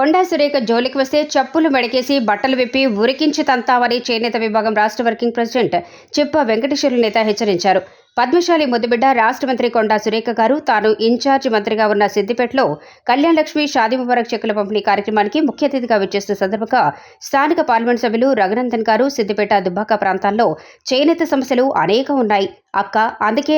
కొండా సురేఖ జోలికి వస్తే చెప్పులు మెడకేసి బట్టలు విప్పి ఉరికించి తంతావని చేనేత విభాగం రాష్ట్ర వర్కింగ్ ప్రెసిడెంట్ చిప్ప వెంకటేశ్వరులు నేత హెచ్చరించారు. పద్మశాలి ముద్దుబిడ్డ రాష్ట్ర మంత్రి కొండా సురేఖ గారు తాను ఇన్ఛార్జ్ మంత్రిగా ఉన్న సిద్దిపేటలో కళ్యాణ్ లక్ష్మి షాదీ ముబారక్ చెక్కుల పంపిణీ కార్యక్రమానికి ముఖ్య అతిథిగా విచ్చేసిన సందర్భంగా స్థానిక పార్లమెంట్ సభ్యులు రఘునందన్ గారు సిద్దిపేట దుబ్బాక ప్రాంతాల్లో చేనేత సమస్యలు అనేక ఉన్నాయి. అక్క అందుకే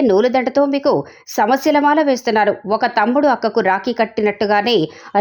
నూలుదండతో మీకు సమస్యల మాల వేస్తున్నారు. ఒక తమ్ముడు అక్కకు రాఖీ కట్టినట్టుగానే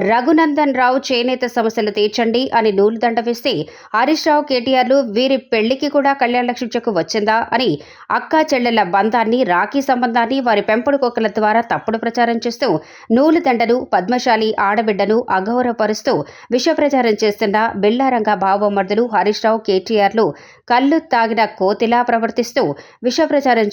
రఘునందన్ రావు చేనేత సమస్యలు తీర్చండి అని నూలుదండ వేస్తే హరీష్ రావు కేటీఆర్లు వీరి పెళ్ళికి కూడా కళ్యాణ లక్ష్మి చెక్కు వచ్చిందా అని అక్క చెల్లెళ్ళ బంధాన్ని రాఖీ సంబంధాన్ని వారి పెంపుడు కుక్కల ద్వారా తప్పుడు ప్రచారం చేస్తూ నూలుదండను పద్మశాలి ఆడబిడ్డను అగౌరవపరుస్తూ విష ప్రచారం చేస్తున్న బిల్లారంగ భావమర్దులు హరీష్ రావు కేటీఆర్లు కళ్ళు తాగిన కోతిలా ప్రవర్తిస్తూ విష ప్రచారం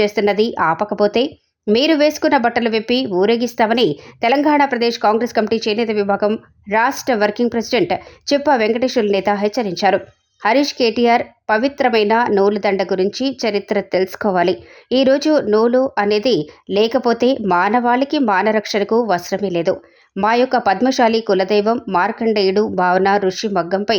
చేస్తున్నది ఆపకపోతే మీరు వేసుకున్న బట్టలు విప్పి ఊరేగిస్తామని తెలంగాణ ప్రదేశ్ కాంగ్రెస్ కమిటీ చేనేత విభాగం రాష్ట్ర వర్కింగ్ ప్రెసిడెంట్ చిప్ప వెంకటేశ్వర నేత హెచ్చరించారు. హరీష్ కేటీఆర్ పవిత్రమైన నూలుదండ గురించి చరిత్ర తెలుసుకోవాలి. ఈరోజు నూలు అనేది లేకపోతే మానవాళికి మానరక్షణకు వస్త్రమే లేదు. మా యొక్క పద్మశాలి కులదైవం మార్కండేయుడు భావన ఋషి మగ్గంపై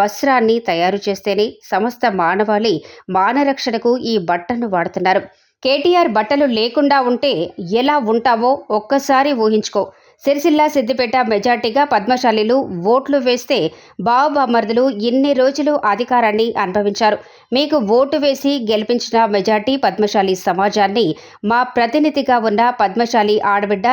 వస్త్రాన్ని తయారు చేస్తేనే సమస్త మానవాళి మానరక్షణకు ఈ బట్టను వాడుతున్నారు. కేటీఆర్ బట్టలు లేకుండా ఉంటే ఎలా ఉంటావో ఒక్కసారి ఊహించుకో. సిరిసిల్ల సిద్దిపేట మెజార్టీగా పద్మశాలిలు ఓట్లు వేస్తే బావబామర్దులు ఇన్ని రోజులు అధికారాన్ని అనుభవించారు. మీకు ఓటు వేసి గెలిపించిన మెజార్టీ పద్మశాలి సమాజాన్ని మా ప్రతినిధిగా ఉన్న పద్మశాలి ఆడబిడ్డ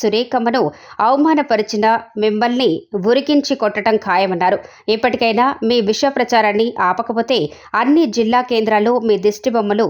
సురేఖమ్మను అవమానపరిచిన మిమ్మల్ని ఉరికించి కొట్టడం ఖాయమన్నారు. ఇప్పటికైనా మీ విష ప్రచారాన్ని ఆపకపోతే అన్ని జిల్లా కేంద్రాల్లో మీ దిష్టి బొమ్మలు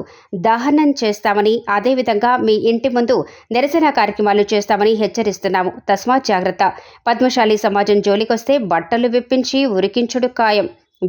దహనం చేస్తామని అదేవిధంగా మీ ఇంటి ముందు నిరసన కార్యక్రమాలు చేస్తామని హెచ్చరిస్తున్నాము. తస్మాత్ జాగ్రత్త. పద్మశాలి సమాజం జోలికొస్తే బట్టలు విప్పించి ఉరికించుడు ఖాయం.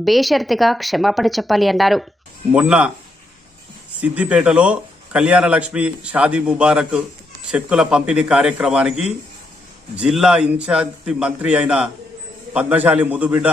బేషరతుగా క్షమాపణ చెప్పాలి అన్నారు. మొన్న సిద్దిపేటలో కళ్యాణ లక్ష్మి షాదీ ముబారక్ చెక్కుల పంపిణీ కార్యక్రమానికి జిల్లా ఇన్ఛార్జి మంత్రి అయిన పద్మశాలి ముదుబిడ్డ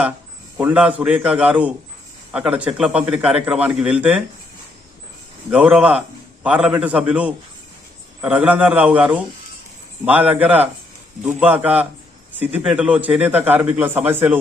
కొండా సురేఖ గారు అక్కడ చెక్కుల పంపిణీ కార్యక్రమానికి వెళ్తే గౌరవ పార్లమెంటు సభ్యులు రఘునందన్ రావు గారు మా దగ్గర దుబ్బాక సిద్దిపేటలో చేనేత కార్మికుల సమస్యలు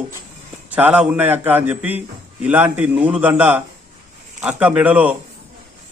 చాలా ఉన్నాయి అక్క అని చెప్పి ఇలాంటి నూలు దండ అక్క మెడలో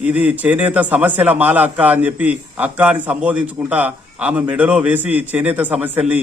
ఇది చేనేత సమస్యల మాల అక్క అని చెప్పి అక్క అని సంబోధించుకుంటా ఆమె మెడలో వేసి చేనేత సమస్యల్ని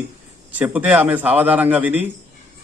చెప్తే ఆమె సావధానంగా విని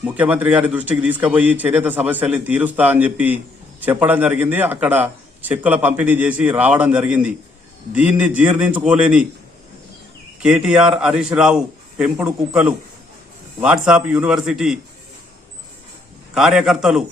ముఖ్యమంత్రి గారి దృష్టికి తీసుకుపోయి చేనేత సమస్యల్ని తీరుస్తా అని చెప్పి చెప్పడం జరిగింది. అక్కడ చెక్కుల పంపిణీ చేసి రావడం జరిగింది. దీన్ని జీర్ణించుకోలేని కేటీఆర్ హరీష్ రావు పెంపుడు కుక్కలు వాట్సాప్ యూనివర్సిటీ కార్యకర్తలు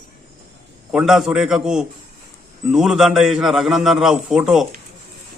కొండా సురేఖకు నూలు దండ వేసిన రఘునందన్ రావు ఫోటో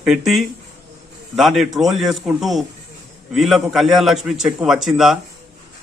పెట్టి దాన్ని ట్రోల్ చేసుకుంటూ వీళ్ళకు కళ్యాణ లక్ష్మి చెక్కు వచ్చిందా?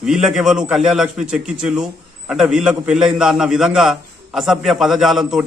వీళ్ళకెవరు కళ్యాణ లక్ష్మి చెక్ ఇచ్చిళ్ళు అంటే వీళ్ళకు పెళ్ళయిందా అన్న విధంగా అసభ్య పదజాలంతో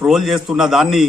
ట్రోల్ చేస్తున్న దాన్ని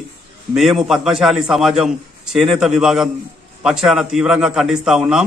మేము పద్మశాలి సమాజం చేనేత విభాగం పక్షాన తీవ్రంగా ఖండిస్తా ఉన్నాం.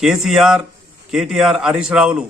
కేసీఆర్ కేటీఆర్ హరీష్ రావులు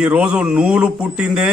ఈరోజు నూలు పుట్టిందే.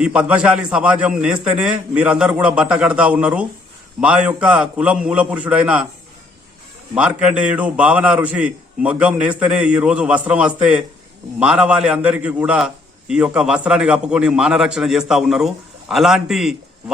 ఈ పద్మశాలి సమాజం నేస్తేనే మీరందరూ కూడా బట్ట కడతా ఉన్నారు. మా యొక్క కులం మూల పురుషుడైన మార్కండేయుడు భావన ఋషి మగ్గం నేస్తేనే ఈరోజు వస్త్రం వస్తే మానవాళి అందరికీ కూడా ఈ యొక్క వస్త్రాన్ని కప్పుకొని మానరక్షణ చేస్తూ ఉన్నారు. అలాంటి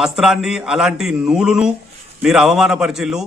వస్త్రాన్ని అలాంటి నూలును మీరు అవమానపరిచిల్లు.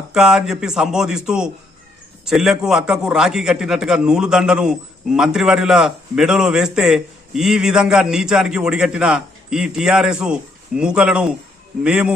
అక్క అని చెప్పి సంబోధిస్తూ చెల్లెకు అక్కకు రాఖీ కట్టినట్టుగా నూలు దండను మంత్రివర్యుల మెడలో వేస్తే ఈ విధంగా నీచానికి ఒడిగట్టిన ఈ టీఆర్ఎస్ మూకలను మేము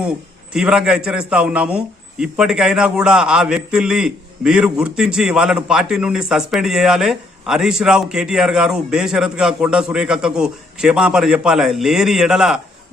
తీవ్రంగా హెచ్చరిస్తా ఉన్నాము. ఇప్పటికైనా కూడా ఆ వ్యక్తుల్ని మీరు గుర్తించి వాళ్ళను పార్టీ నుండి సస్పెండ్ చేయాలి. హరీష్ రావు కేటీఆర్ గారు బేషరత్గా కొండ సురేఖక్కకు క్షమాపణ చెప్పాలి. లేని ఎడల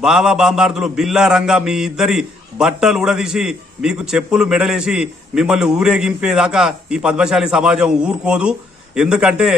బావా బాంబార్దులు బిల్లా రంగా మీ ఇద్దరి బట్టలు ఉడదీసి మీకు చెప్పులు మెడలేసి మిమ్మల్ని ఊరేగింపేదాకా ఈ పద్మశాలి సమాజం ఊరుకోదు. ఎందుకంటే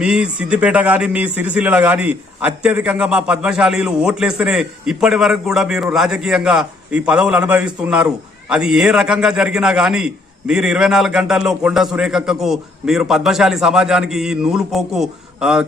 మీ సిద్దిపేట గాని మీ సిరిసిల్ల గాని అత్యధికంగా మా పద్మశాలీలు ఓట్లేస్తేనే ఇప్పటి వరకు కూడా మీరు రాజకీయంగా ఈ పదవులు అనుభవిస్తున్నారు. అది ఏ రకంగా జరిగినా గాని మీరు ఇరవై నాలుగు గంటల్లో కొండ సురేఖక్కకు మీరు పద్మశాలి సమాజానికి ఈ నూలు పోకు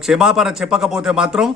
క్షమాపణ చెప్పకపోతే మాత్రం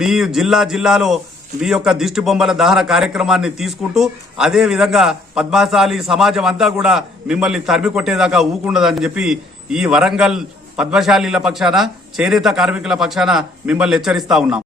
మీ జిల్లా జిల్లాలో మీ యొక్క దిష్టి బొమ్మల దహన కార్యక్రమాన్ని తీసుకుంటూ అదే విధంగా పద్మశాలి సమాజం అంతా కూడా మిమ్మల్ని తరిమి కొట్టేదాకా ఊకుండదని చెప్పి ఈ వరంగల్ పద్మశాలీల పక్షాన చేనేత కార్మికుల పక్షాన మిమ్మల్ని హెచ్చరిస్తా ఉన్నాం.